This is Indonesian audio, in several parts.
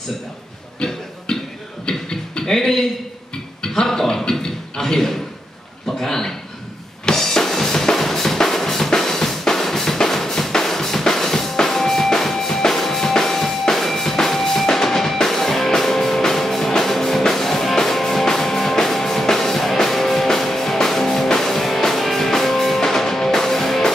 sedap. Ini hardcore akhir pekan.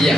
Iya.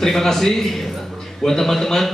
Terima kasih buat teman-teman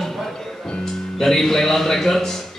dari Playland Records,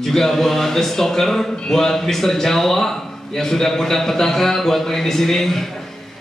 juga buat The Stalker, buat Mr. Jawa yang sudah mengundang petaka buat main di sini.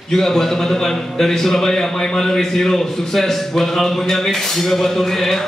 Juga buat teman-teman dari Surabaya, My Mother is Hero, sukses buat albumnya Mix, juga buat turnya ya.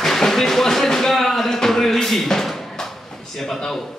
Nanti puasa juga ada tur religi. Siapa tahu.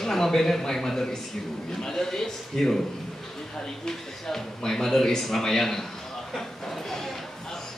Ini nama bandnya My Mother is Hero. Mother is Hero. di hari ibu spesial. My Mother is Ramayana.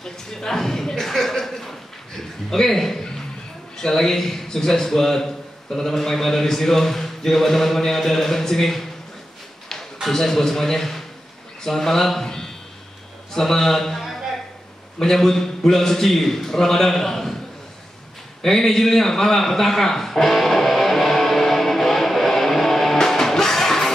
Cerita. Oke, sekali lagi sukses buat teman-teman My Mother is Hero, juga buat teman-teman yang ada datang ke sini. Sukses buat semuanya. Selamat malam. Selamat menyambut bulan suci Ramadan. Yang ini judulnya Malam Petaka.